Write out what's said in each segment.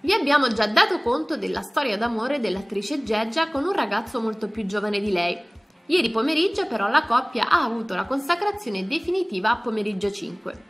Vi abbiamo già dato conto della storia d'amore dell'attrice Geggia con un ragazzo molto più giovane di lei. Ieri pomeriggio però la coppia ha avuto la consacrazione definitiva a pomeriggio 5.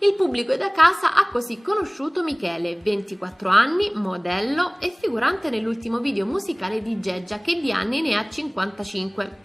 Il pubblico da casa ha così conosciuto Michele, 24 anni, modello e figurante nell'ultimo video musicale di Geggia che di anni ne ha 55.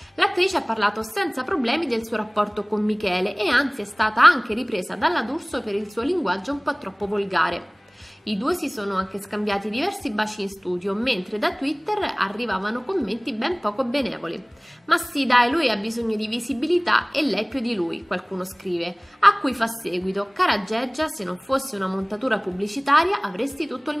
L'attrice ha parlato senza problemi del suo rapporto con Michele e anzi è stata anche ripresa dalla D'Urso per il suo linguaggio un po' troppo volgare. I due si sono anche scambiati diversi baci in studio, mentre da Twitter arrivavano commenti ben poco benevoli. Ma sì, dai, lui ha bisogno di visibilità e lei più di lui, qualcuno scrive. A cui fa seguito: Cara Geggia, se non fosse una montatura pubblicitaria avresti tutto il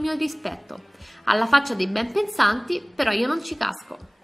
mio rispetto. Alla faccia dei ben pensanti, però io non ci casco.